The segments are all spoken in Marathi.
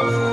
Oh.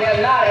Renato.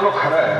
माणसानो खरं आहे.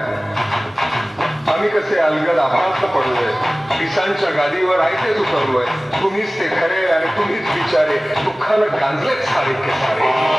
आम्ही कसे अलगद आभारात पडलोय. किसानच्या गादीवर ऐकतेच उतरलोय तुम्हीच ते खरे आणि तुम्हीच बिचारे. दुःखानं गांजलेच सारे ते सारे.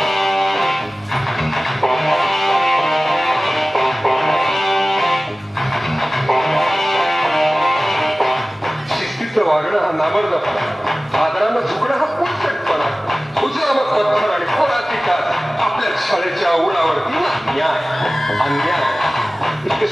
वागणं हा नामर्दपणा. आदरानं झुकणं हा पुटपणा हुजरामत पत्थर आणि खोराची कास. आपल्या शाळेच्या उडावरती न्याय. अन्याय.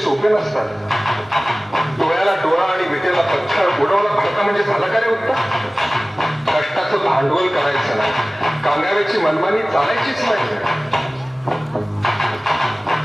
सोपे नसतात. डोळ्याला डोळा आणि विटेला पत्थर बुडवला फडका म्हणजे झालं का रे उत्तर? कष्टाचं भांडवल करायचं नाही. कांगाव्याची मनमानी चालायचीच नाही.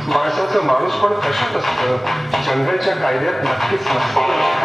माणसाचं माणूस पण कशात असत. जंगलच्या कायद्यात नक्कीच नसतं.